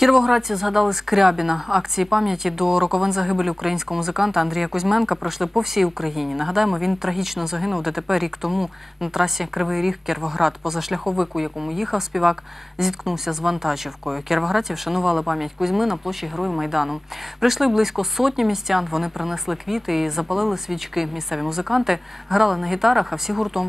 Кіровоградці згадали Скрябіна. Акції пам'яті до роковин загибелі українського музиканта Андрія Кузьменка пройшли по всій Україні. Нагадаємо, він трагічно загинув ДТП рік тому на трасі Кривий Ріг Кіровоград. Позашляховик, у якому їхав співак, зіткнувся з вантажівкою. Кіровоградці вшанували пам'ять Кузьми на площі Героїв Майдану. Прийшли близько сотні містян. Вони принесли квіти і запалили свічки. Місцеві музиканти грали на гітарах, а всі гуртом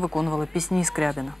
виконували пісні Скрябіна.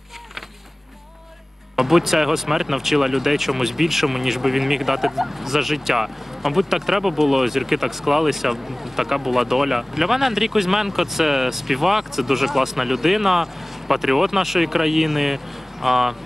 Мабуть, ця його смерть навчила людей чомусь більшому, ніж би він міг дати за життя. Мабуть, так треба було, зірки так склалися, така була доля. Для мене Андрій Кузьменко це співак, це дуже класна людина, патріот нашої країни.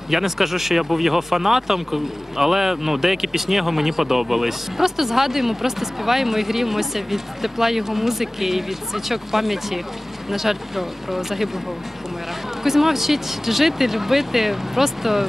Я не скажу, що я був його фанатом, але ну, деякі пісні його мені подобались. Просто згадуємо, просто співаємо і гріємося від тепла його музики і від свічок пам'яті. На жаль, про, про загиблого кумира. Кузьма вчить жити, любити, просто,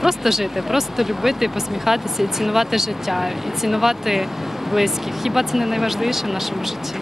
просто жити, просто любити, посміхатися, і цінувати життя, і цінувати близьких. Хіба це не найважливіше в нашому житті?